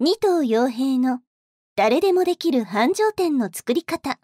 二頭傭兵の誰でもできる繁盛店の作り方。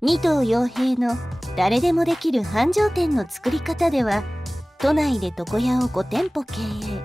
二頭傭兵の誰でもできる繁盛店の作り方では都内で床屋を5店舗経営。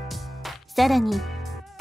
さらに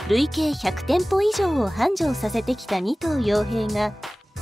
累計100店舗以上を繁盛させてきた二頭傭兵が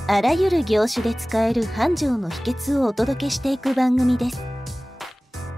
あらゆる業種で使える繁盛の秘訣をお届けしていく番組です。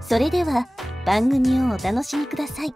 それでは番組をお楽しみください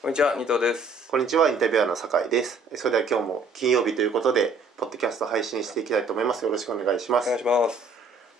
こんにちは、二藤です。こんにちは、インタビュアーの酒井です。それでは今日も金曜日ということで、ポッドキャスト配信していきたいと思います。よろしくお願いします。お願いします。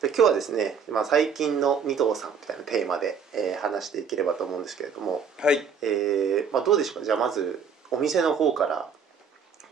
で今日はですね、まあ、最近の二藤さんみたいなテーマで、えー話していければと思うんですけれども、はい。えーまあ、どうでしょうか？じゃあまずお店の方から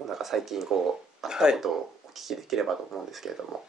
なんか最近こうあったことをお聞きできればと思うんですけれども、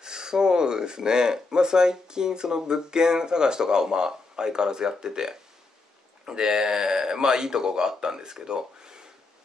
そうですね。まあ最近その物件探しとかをまあ相変わらずやってて、で、まあいいとこがあったんですけど、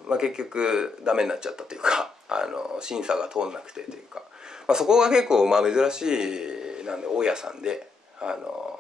まあ結局ダメになっちゃったというか、あの審査が通んなくてというか、まあそこが結構まあ珍しいなんで大家さんで、あの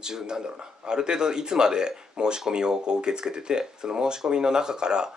十なんだろうな、ある程度いつまで申し込みをこう受け付けてて、その申し込みの中から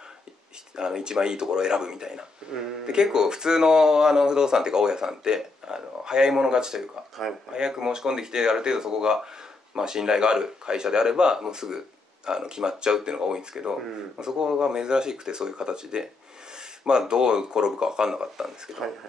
あの一番いいところを選ぶみたいな。うん。で結構普通のあの不動産っていうか大家さんってあの早い者勝ちというかはい。早く申し込んできてある程度そこが、まあ、信頼がある会社であればもうすぐあの決まっちゃうっていうのが多いんですけど、そこが珍しくてそういう形で、まあ、どう転ぶか分かんなかったんですけど、はいはい。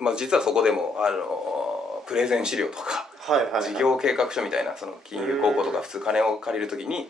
まあ、実はそこでもあのプレゼン資料とかはいはいはい。事業計画書みたいなその金融公庫とか普通金を借りる時に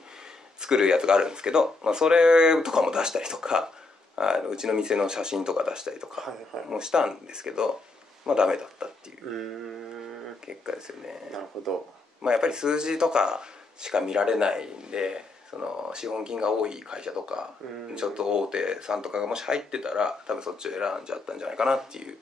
作るやつがあるんですけど、まあ、それとかも出したりとかあのうちの店の写真とか出したりとかはいはい。もしたんですけど、まあダメだったっていう結果ですよね。なるほど。まあ、やっぱり数字とかしか見られないんでその資本金が多い会社とかうん。ちょっと大手さんとかがもし入ってたら多分そっちを選んじゃったんじゃないかなっていう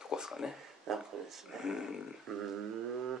とこですかね。なるほどですね。うん。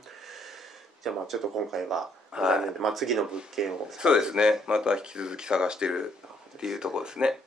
じゃあまあちょっと今回は、はい。残念でまあ、次の物件を。そうですね。また引き続き探してるっていうところですね。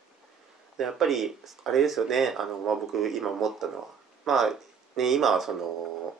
でやっぱりあれですよね。あの、まあ、僕今思ったのは。まあね今はその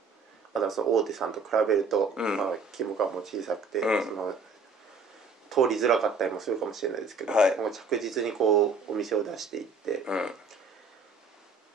まだその大手さんと比べると、うん。まあ、規模がもう小さくて、うん。その通りづらかったりもするかもしれないですけど、はい。もう着実にこうお店を出していってうん。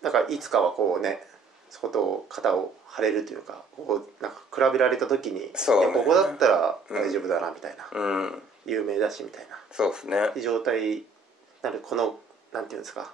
なんかいつかはこうねそこと肩を張れるというかこうなんか比べられた時に、そうね。ここだったら大丈夫だなみたいな、うん。有名だしみたいな。そうですね。はい状態なるこのなんていうんですか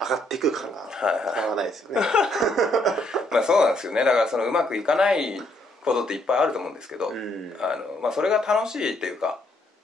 上がっていく感がはい変わらないですよね。まあそうなんですよね。だからそのうまくいかないことっていっぱいあると思うんですけど、うん。あのまあ、それが楽しいっていうか,、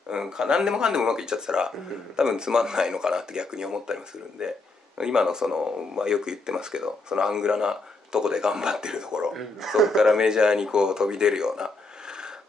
うん、か何でもかんでもうまくいっちゃってたら、ん多分つまんないのかなって逆に思ったりもするんで今のその、まあ、よく言ってますけどそのアングラなとこで頑張ってるところ、ん。そこからメジャーにこう飛び出るような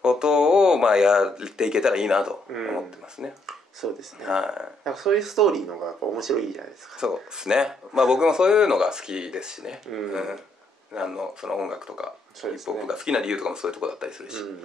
ことをまあやっていけたらいいなと思ってますね。そうですね。はい。なんかそういうストーリーのがやっぱ面白いじゃないですか。そうですね。まあ僕もそういうのが好きですしね、うん。あのその音楽とかヒップホップが好きな理由とかもそういうとこだったりするし、うん。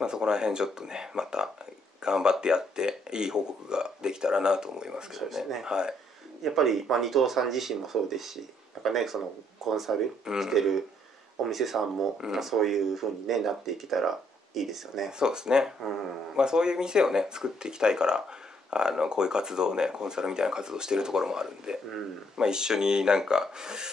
まあ、そこら辺ちょっとねまた頑張ってやっていい報告ができたらなと思いますけどね。ね。はい。やっぱり、まあ、二藤さん自身もそうですしなんかねそのコンサルしてるお店さんも、うん。まあ、そういうふうに、ね、なっていけたらいいですよね。そうですね、うん。まあ、そういう店をね作っていきたいからあのこういう活動をねコンサルみたいな活動してるところもあるんで、うん。まあ、一緒になんか、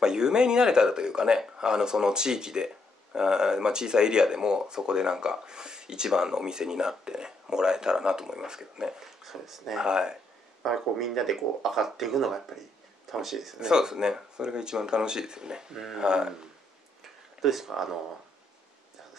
まあ、有名になれたらというかねあのその地域であーまあ、小さいエリアでもそこでなんか一番のお店になってねもらえたらなと思いますけどね、そうですね。はい。まあ、こうみんなでこう上がっていくのがやっぱり楽しいですよね。そうですね。それが一番楽しいですよね、うん。はい。どうですか？あの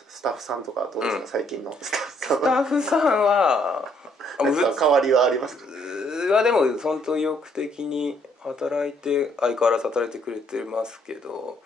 スタッフさんとかどうですか、うん。最近のスタッフさんスタッフさんはあなんか変わりはありますか？普通はでも本当意欲的に働いて相変わらず働いてくれてますけど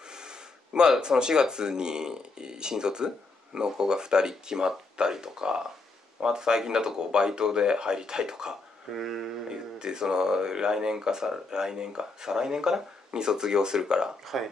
まあその4月に新卒の子が2人決まったりとかあと最近だとこうバイトで入りたいとかうーん。言ってその来年かさ来年か再来年かな？に卒業するからはいはい。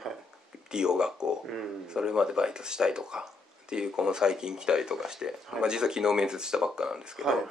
利用学校。うん。それまでバイトしたいとかっていう子も最近来たりとかして、はい。まあ、実は昨日面接したばっかなんですけど、はいはい。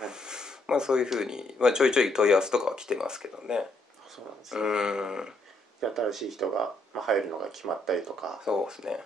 まあそういうふうに、まあ、ちょいちょい問い合わせとかは来てますけどね。そうなんですうよ、ん新しい人が、まあ、入るのが決まったりとか。そうですね、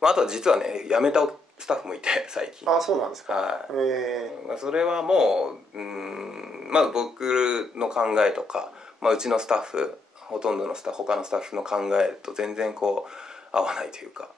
まあ、あとは実はね辞めたスタッフもいて 最近。あそうなんですか。はい。え。まあそれはもううんまあ僕の考えとか、まあ、うちのスタッフほとんどのスタッフ他のスタッフの考えと全然こう合わないというか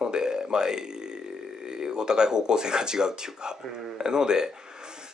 のでまあえーお互い方向性が違うっていうかー、うん。ので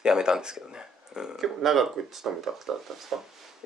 辞めたんですけどね、結構長く勤めた方だったんですか？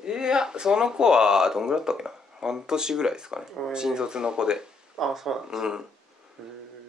うん、いやその子はどんぐらいだったっけな？半年ぐらいですかね。へー。新卒の子で。あそうなんですか、うん。うん。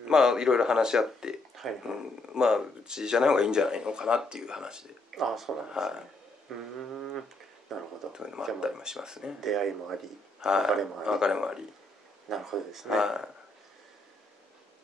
まあいろいろ話し合って、はい。はい、うん、まあうちじゃない方がいいんじゃないのかなっていう話で。あそうなんですね、はうーん。なるほど。そういうのもあったりもしますね。出会いもありはい。別れもあり。別れもあり。なるほどですね、はい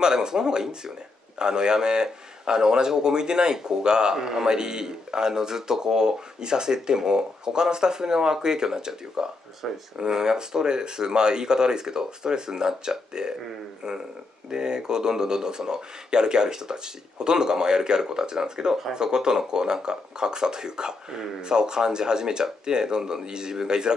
まあでもその方がいいんですよね。あのやめあの同じ方向向いてない子がうん。あんまりあのずっとこういさせても他のスタッフの悪影響になっちゃうというか、そうですよね、うん、やっぱストレスまあ言い方悪いですけどストレスになっちゃって、うん。うん、でこうどんどんどんどんそのやる気ある人たちほとんどがまあやる気ある子たちなんですけど、はい。そことのこうなんか格差というか、うん。差を感じ始めちゃってどんどん自分が居づら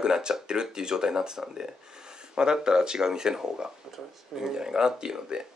くなっちゃってるっていう状態になってたんで、まあ、だったら違う店の方がいいんじゃないかなっていうので、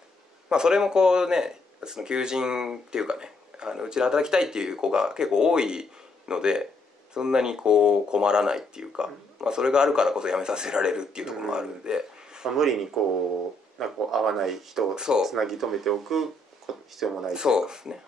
まあそれもこうねその求人っていうかねあのうちで働きたいっていう子が結構多いのでそんなにこう困らないっていうか、まあ、それがあるからこそ辞めさせられるっていうところもあるんで、まあ、無理にこうなんかこう合わない人をつなぎ止めておくこ必要もない。そうですね、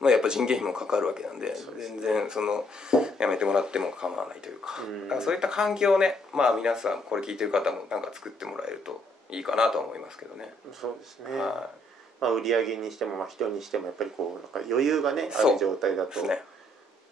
まあ、やっぱ人件費もかかるわけなんで全然その辞めてもらっても構わないというか,、からそういった環境をねまあ皆さんこれ聞いてる方もなんか作ってもらえるといいかなとは思いますけどね。そうですね、はまあ、売り上げにしても、まあ、人にしてもやっぱりこうなんか余裕がねある状態だとい。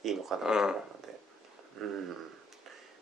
いいのかなと思うので。うん、っ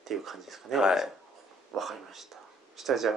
ていう感じですかね。はい。皆さんわかりました。そしたらじゃあ、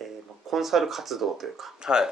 えーまあ、コンサル活動というかはい。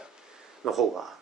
の方は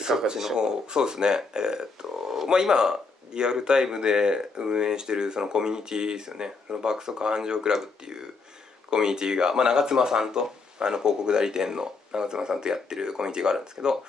いかがでしょうそうですね。えーっとまあ今リアルタイムで運営してるそのコミュニティですよね。その爆速繁盛クラブっていうコミュニティが、まあ、長妻さんとあの広告代理店の長妻さんとやってるコミュニティがあるんですけど、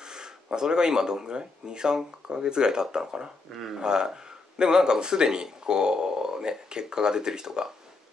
まあ、それが今どんぐらい？23か月ぐらい経ったのかな、うん。はい、でもなんかもうすでにこうね結果が出てる人が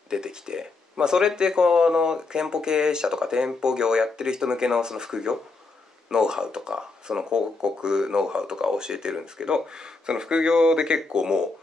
出てきて、まあ、それってこの店舗経営者とか店舗業をやってる人向けのその副業ノウハウとかその広告ノウハウとかを教えてるんですけどその副業で結構も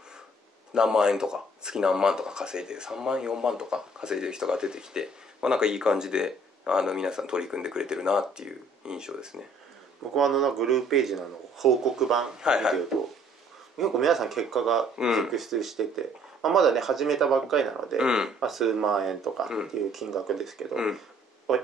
う何万円とか月何万とか稼いでる3万4万とか稼いでる人が出てきて、まあ、なんかいい感じであの皆さん取り組んでくれてるなっていう印象ですね。僕はあのなグループページの報告版はいはい。見てると、結構皆さん結果が続出してて、まあ、まだね始めたばっかりなので、うん。まあ、数万円とかっていう金額ですけど、うん。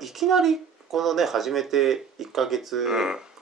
いきなりこのね始めて1ヶ月、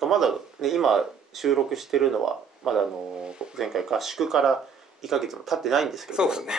まだ、ね、今収録してるのはまだあの前回合宿から1ヶ月も経ってないんですけどそうですね。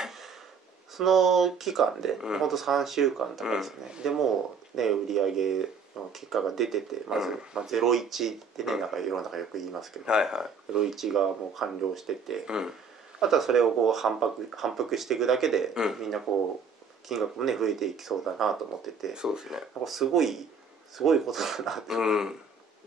その期間で、うん。ほんと3週間とかですね、でもうね売り上げの結果が出ててまず、うん。まあ、01ってね、うん。なんか世の中よく言いますけど、はいは01がもう完了してて、いうん。あとはそれをこう反復反復していくだけで、うん。みんなこう金額もね増えていきそうだなと思ってて。そうですね。なんかすごいすごいことだなって、うん。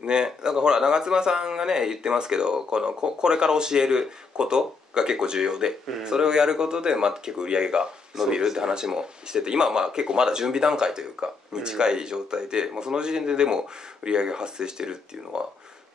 ね。なんかほら長妻さんがね言ってますけどこのここれから教えることが結構重要で、うん。それをやることで、まあ、結構売り上げが伸びるって話もしてて、今はまあ結構まだ準備段階というかに近い状態で、もうその時点ででも売り上げが発生してるっていうのは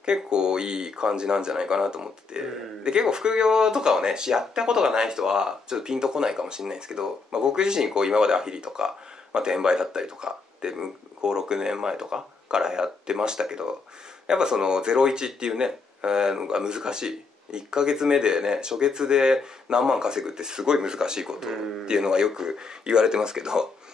結構いい感じなんじゃないかなと思ってて、うん。で結構副業とかをねやったことがない人はちょっとピンとこないかもしれないですけど、まあ、僕自身こう今までアフィリとか、まあ、転売だったりとかで56年前とかからやってましたけどやっぱその01っていうね、えーのが難しい1ヶ月目でね初月で何万稼ぐってすごい難しいことっていうのがよく言われてますけど、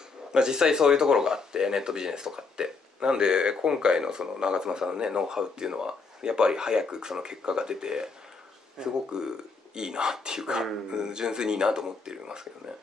まあ、実際そういうところがあってネットビジネスとかって。なんで今回のその長妻さんのねノウハウっていうのはやっぱり早くその結果が出てすごくいいなっていうか、うん。うん純粋にいいなと思ってますけどね。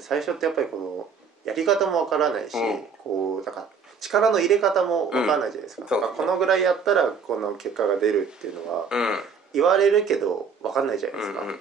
最初ってやっぱりこのやり方もわからないし、うん。こうなんか力の入れ方もわからないじゃないですか,、うん。すね。このぐらいやったらこの結果が出るっていうのはうん言われるけどわかんないじゃないですか、うんうんうん。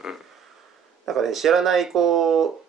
なんかね知らないこ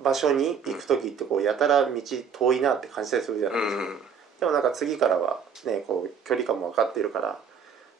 う場所に行く時ってこうやたら道遠いなって感じたりするじゃないですか、うんうん。でもなんか次からはねこう距離感も分かっているから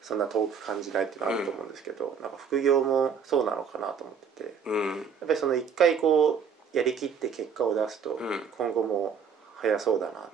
そんな遠く感じないっていうのはあると思うんですけど、なんか副業もそうなのかなと思っててうん。やっぱりその一回こうやりきって結果を出すと、うん。今後も早そうだなっ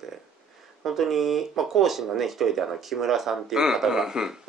てて、本当に、まあ、講師のね一人であの木村さんっていう方が、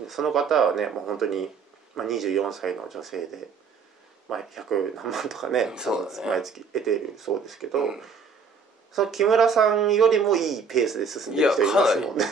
その方はねもう本当に、まあ、24歳の女性で、まあ、100何万とかねそうだね。毎月得ているそうですけど、うん。その木村さんよりもいいペースで進んでる人いますもんね。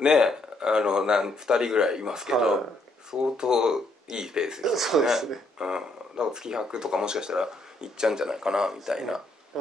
ねあのなん2人ぐらいいますけど、はい。相当いいペースですよね。そうですね。うん、だから月100とかもしかしたらいっちゃうんじゃないかなみたいな、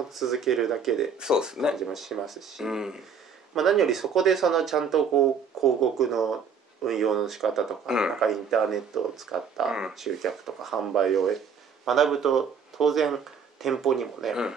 続けるだけでそうですね。感じもしますし、うんまあ、何よりそこでそのちゃんとこう広告の運用の仕方とか,、うん。なんかインターネットを使ったうん。集客とか販売を学ぶと当然店舗にもね、うん。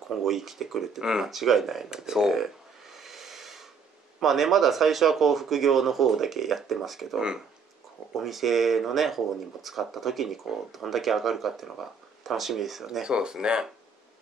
今後生きてくるっていうのは間違いないので、まあねまだ最初はこう副業の方だけやってますけど、お店のね方にも使った時にこうどんだけ上がるかっていうのが楽しみですよね。そうですね。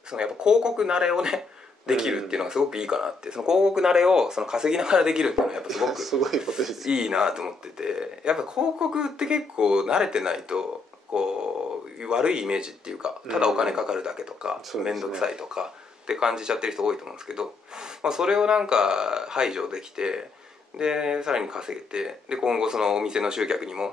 そのやっぱ広告慣れをねできるっていうのがすごくいいかなって、その広告慣れをその稼ぎながらできるっていうのはやっぱすごく すごいことですよいいなと思ってて。やっぱ広告って結構慣れてないとこう悪いイメージっていうかただお金かかるだけとか面倒、くさいとかって感じちゃってる人多いと思うんですけど、まあ、それをなんか排除できてでさらに稼げてで今後そのお店の集客にも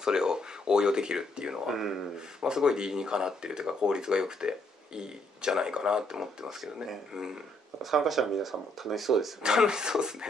それを応用できるっていうのは、うん。まあ、すごい理にかなってるというか効率が良くていいんじゃないかなって思ってますけどね。ね。うん、参加者の皆さんも楽しそうですよね。楽しそうですね。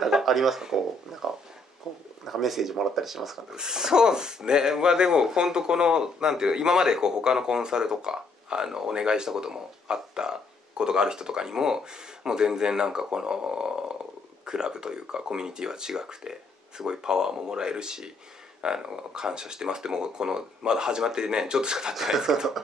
なんかありますか？こうなんかこうなんかメッセージもらったりしますか、ね、そうですねまあでも本当このなんていうの今までこう他のコンサルとかあのお願いしたこともあったことがある人とかにももう全然なんかこのクラブというかコミュニティは違くてすごいパワーももらえるしあの感謝してますってもうこのまだ始まってねちょっとしか経ってないですけど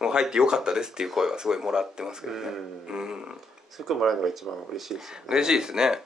もう入ってよかったですっていう声はすごいもらってますけどね。うんうんそういう声もらえるのが一番嬉しいですよね。嬉しいですね。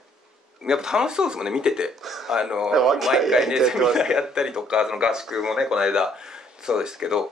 やっぱ楽しそうですもんね見てて。あの毎回ねセミナーやったりとかその合宿もねこの間そうですけど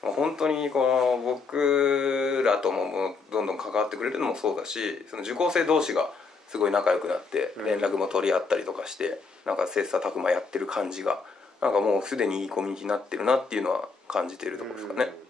本当にこの僕らとももうどんどん関わってくれるのもそうだしその受講生同士がすごい仲良くなってうん。連絡も取り合ったりとかして、なんか切磋琢磨やってる感じがなんかもうすでにいいコミュニティになってるなっていうのは感じているところですかね。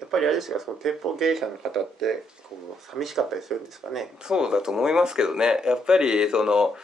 やっぱりあれですかその店舗経営者の方ってこう寂しかったりするんですかね？そうだと思いますけどね。やっぱりその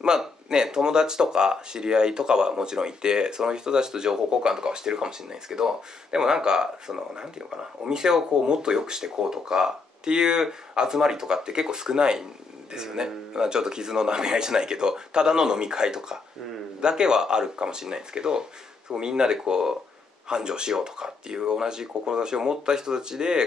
まあね友達とか知り合いとかはもちろんいてその人たちと情報交換とかはしてるかもしれないですけどでもなんかそのなんていうのかなお店をこうもっと良くしていこうとかっていう集まりとかって結構少ないんですよね。うん。まあちょっと傷の舐め合いじゃないけどただの飲み会とかうん。だけはあるかもしれないですけどそうみんなでこう繁盛しようとかっていう同じ志を持った人たちで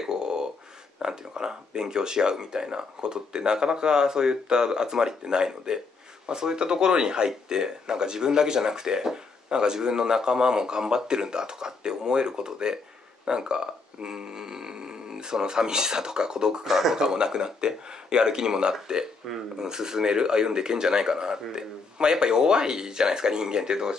こうなんていうのかな勉強し合うみたいなことってなかなかそういった集まりってないので、まあ、そういったところに入ってなんか自分だけじゃなくてなんか自分の仲間も頑張ってるんだとかって思えることでなんかうーんその寂しさとか孤独感とかもなくなって やる気にもなって、うん。うん進める歩んでいけんじゃないかなって、うんまあやっぱ弱いじゃないですか人間ってどうし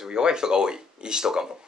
ても。弱い人が多い。意志とかも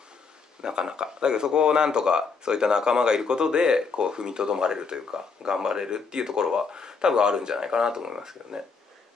なかなか。だけどそこをなんとかそういった仲間がいることでこう踏みとどまれるというか頑張れるっていうところは多分あるんじゃないかなと思いますけどね。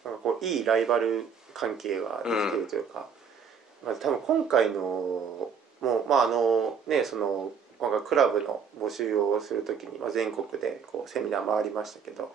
なんかこういいライバル関係ができてるというか、まあ多分今回のもうまああのねその今回クラブの募集をするときに、まあ、全国でこうセミナー回りましたけど。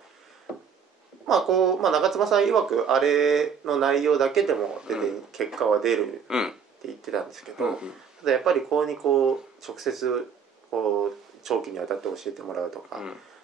まあこうまあ、長妻さん曰くあれの内容だけでも出てうん。結果は出るってうん言ってたんですけど、うんただやっぱりこうにこう直接こう長期にわたって教えてもらうとか、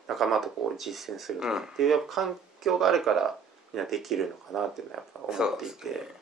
仲間とこう実践するとかっていう環境があるからみんなできるのかなっていうのはやっぱ思っていて、そうですね。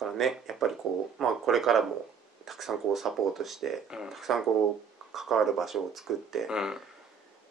だからねやっぱりこう、まあ、これからもたくさんこうサポートして、うん。たくさんこう関わる場所を作って、うん。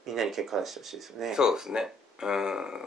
みんなに結果出してほしいですよね。そうですね。う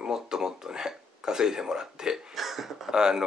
ん。もっともっとね稼いでもらって あの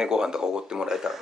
ねご飯とかおごってもらえたらな。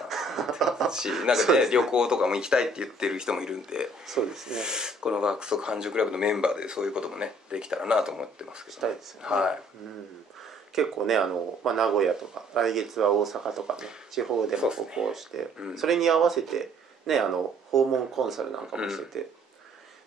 と思ってますしなんかねね。旅行とかも行きたいって言ってる人もいるんで。そうですね。この学則繁盛クラブのメンバーでそういうこともねできたらなと思ってますけど、したいですよね。はうん。結構ねあの、まあ、名古屋とか来月は大阪とかね地方でもこうしてそ,、うん。れに合わせてねあの訪問コンサルなんかもしてて、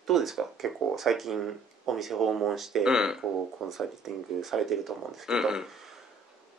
どうですか？結構最近お店訪問して、うん。こうコンサルティングされてると思うんですけど、うんうん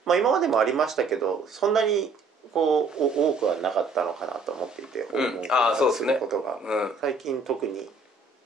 まあ、今までもありましたけどそんなにこうお多くはなかったのかなと思っていて訪問あーそうですね。ることが、うん。最近特に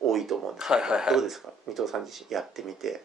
多いと思うんです。けど、はいはいはい。どうですか？水戸さん自身やってみて。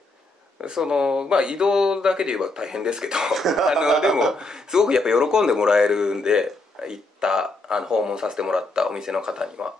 そのまあ移動だけで言えば大変ですけど あのでもすごくやっぱ喜んでもらえるんで行ったあの訪問させてもらったお店の方には。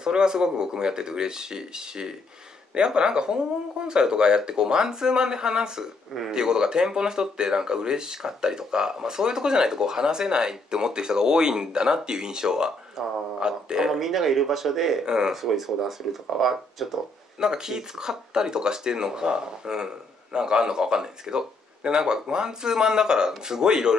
それはすごく僕もやってて嬉しいしでやっぱなんか訪問コンサルとかやってこうマンツーマンで話すっていうことが店舗の人ってなんか嬉しかったりとか、まあ、そういうとこじゃないとこう話せないって思ってる人が多いんだなっていう印象はああって。あみんながいる場所でうん。すごい相談するとかはちょっと、なんか気使ったりとかしてるのか、うん、なんかあんのかわかんないんですけどでなんかマンツーマンだからすごいいろい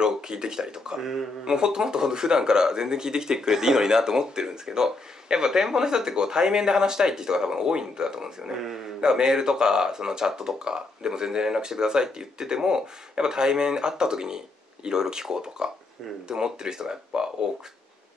ろ聞いてきたりとか、うんもうほん。ともっとほんと普段から全然聞いてきてくれていいのになと思ってるんですけどやっぱ店舗の人ってこう対面で話したいって人が多分多いんだと思うんですよね、うんだからメールとかそのチャットとかでも全然連絡してくださいって言っててもやっぱ対面会った時にいろいろ聞こうとかうん。って思ってる人がやっぱ多く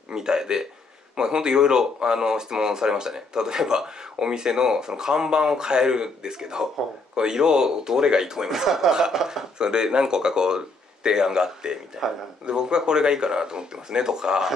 みたいで、まあ、ほんといろいろあの質問されましたね。例えばお店のその看板を変えるんですけどはこれ色どれがいいと思います？かとかそれで何個かこう提案があってみたいな、はいはい。で僕はこれがいいかなと思ってますねとか。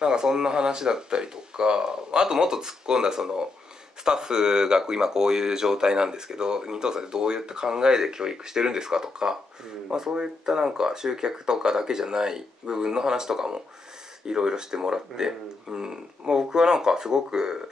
なんかそんな話だったりとかあともっと突っ込んだそのスタッフが今こういう状態なんですけど二藤さんどういった考えで教育してるんですかとか、うん。まあ、そういったなんか集客とかだけじゃない部分の話とかもいろいろしてもらって、うん。まあ、僕はなんかすごく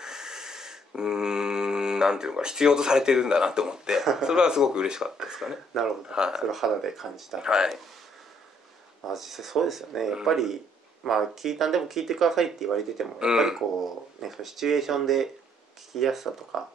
うーんなんていうのかな必要とされてるんだなって思って それはすごく嬉しかったですかね。なるほど、はい。それを肌で感じた、はい、まあ、実際そうですよね。やっぱり、まあ聞いたんでも聞いてくださいって言われててもうんやっぱりこう、ね、そのシチュエーションで聞きやすさとか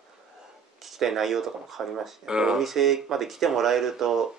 聞きたい内容とかも変わりますし、ねうん。お店まで来てもらえると、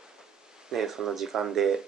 ね、その時間で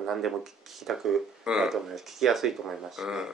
何でも聞きたくなると思います、聞きやすいと思いますし、ね。うん。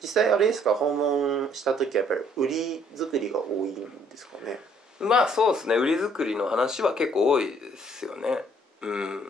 実際あれですか訪問した時はやっぱり売り作りが多いんですかね？まあそうですね。売り作りの話は結構多いですよね。うん。やっ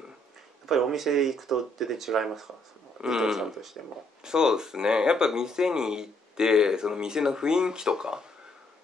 ぱりお店行くと全然違いますか？伊藤さんとしても、そうですね。やっぱ店に行ってその店の雰囲気とか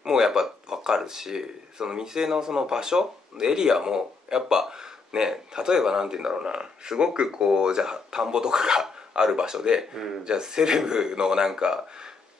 もやっぱ分かるしその店のその場所エリアもやっぱね例えばなんて言うんだろうな。すごくこうじゃあ田んぼとかがある場所で、うん。じゃあセレブのなんか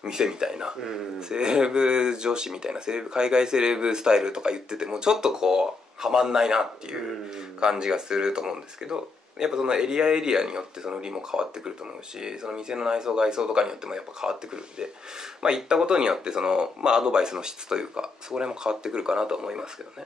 店みたいな、うん。セレブ女子みたいなセレブ海外セレブスタイルとか言っててもちょっとこうはまんないなっていううん。感じがすると思うんですけどやっぱそのエリアエリアによってその売りも変わってくると思うしその店の内装外装とかによってもやっぱ変わってくるんでまあ行ったことによってそのまあアドバイスの質というかそれも変わってくるかなと思いますけどね。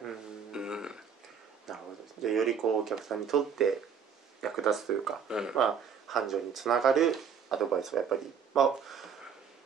うん。うんなるほどじゃあよりこうお客さんにとって役立つというか、うん。まあ繁盛につながるアドバイスはやっぱり、まあ、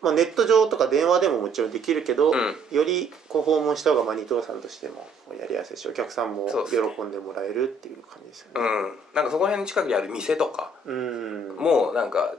まあネット上とか電話でももちろんできるけど、うん。よりこう訪問した方がまあ二藤さんとしてもやりやすいしお客さんも喜んでもらえるっていう感じですよね。うん。なんかそこら辺の近くにある店とかうん。もうなんか、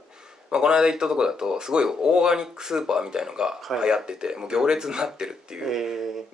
まあ、この間行ったとこだとすごいオーガニックスーパーみたいのが流行ってて、もう行列になってるっていう、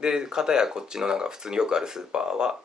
えで片やこっちのなんか普通によくあるスーパーは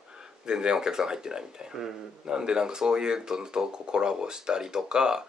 全然お客さん入ってないみたいーうん。な、なんでなんかそういうのとコラボしたりとか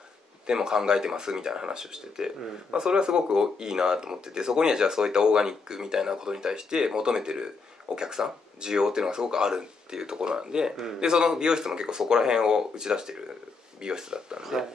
でも考えてますみたいな話をしてて、うん。まあ、それはすごくいいなと思っててそこにはじゃあそういったオーガニックみたいなことに対して求めてるお客さん需要っていうのがすごくあるっていうところなんで,、うん。でその美容室も結構そこら辺を打ち出してる美容室だったんで、はい。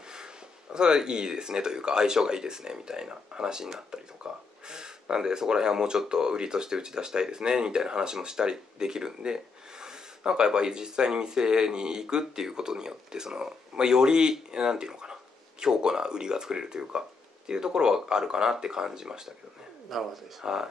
それはいいですねというか相性がいいですねみたいな話になったりとか。なんでそこら辺はもうちょっと売りとして打ち出したいですねみたいな話もしたりできるんでなんかやっぱり実際に店に行くっていうことによってその、まあ、よりなんていうのかな強固な売りが作れるというかっていうところはあるかなって感じましたけどね。なるほどです、は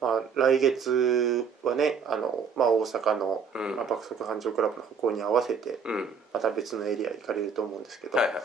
まあ、来月はねあの、まあ、大阪の、うん。まあ、爆速繁盛クラブの歩行に合わせてい、うん。また別のエリア行かれると思うんですけど、はいはい、まあ、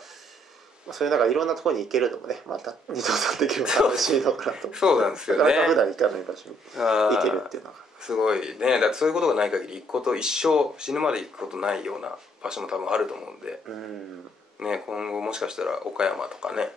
そういうなんかいろんなところに行けるのもねまた二度さん的にも楽しいのかなと。そうなんですよなかなか普ね。段行かない場所に行けるっていうのがすごいね。だそういうことがない限り行くこと一生死ぬまで行くことないような場所も多分あると思うんで、うん。ね、今後もしかしたら岡山とかね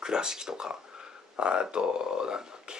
倉敷とかあとなんだっけ。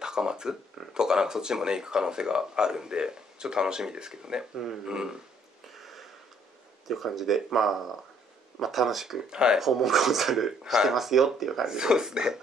高松とかなんかそっちにもね行く可能性があるんでちょっと楽しみですけどね。うん、うん。っていう感じで、まあ、まあ楽しくはい。訪問コンサルしてますよっていう感じで。そうですね。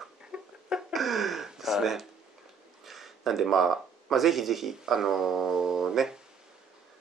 ですね、はい。なんでまあ、まあぜひぜひあのね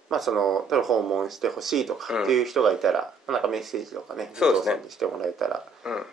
まあその例えば訪問してほしいとかっていう人がいたら、なんかメッセージとかね伊藤さんにしてもらえたらうん。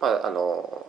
まああの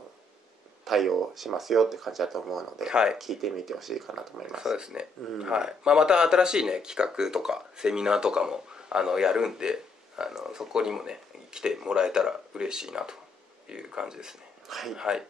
対応しますよって感じだと思うので、はい。聞いてみてほしいかなと思います。そうですね、うん。はい。まあ、また新しいね企画とかセミナーとかもあのやるんであのそこにもね来てもらえたら嬉しいなという感じですね。はい。はい。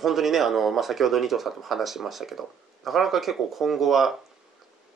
本当にねあの、まあ、先ほど二藤さんとも話しましたけどなかなか結構今後は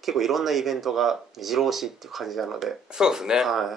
結構いろんなイベントが目白押しっていう感じなので、そうですね、はは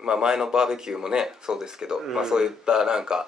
いまあ、前のバーベキューもねそうですけど、うん。まあ、そういったなんか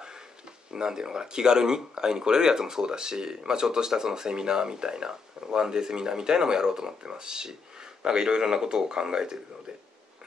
なんていうのかな気軽に会いに来れるやつもそうだし、まあ、ちょっとしたそのセミナーみたいなワンデーセミナーみたいなのもやろうと思ってますしなんかいろいろなことを考えてるので、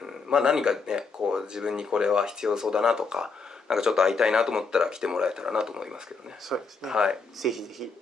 うん、まあ何かねこう自分にこれは必要そうだなとかなんかちょっと会いたいなと思ったら来てもらえたらなと思いますけどね。い、そうですね、はい。ぜひぜひ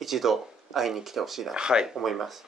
一度会いに来てほしいなとはい。思います。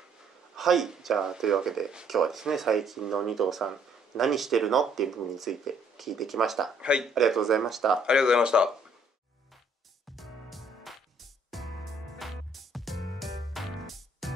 はい、じゃあというわけで今日はですね最近の二藤さん何してるのっていう部分について聞いてきました。はい。ありがとうございました。ありがとうございました。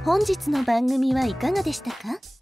本日の番組はいかがでしたか？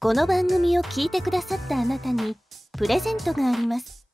この番組を聞いてくださったあなたにプレゼントがあります。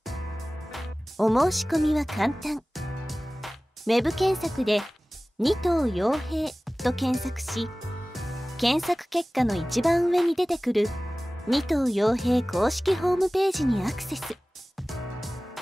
お申し込みは簡単。ウェブ検索で「二頭傭兵」と検索し検索結果の一番上に出てくる二頭傭兵公式ホームページにアクセス。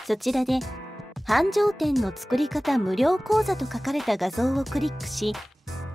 そちらで「繁盛店の作り方無料講座」と書かれた画像をクリックし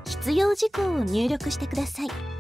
必要事項を入力してください。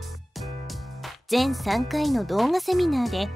全3回の動画セミナーで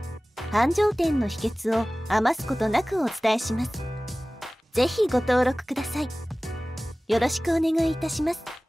繁盛店の秘訣を余すことなくお伝えします。ぜひご登録ください。よろしくお願いいたします。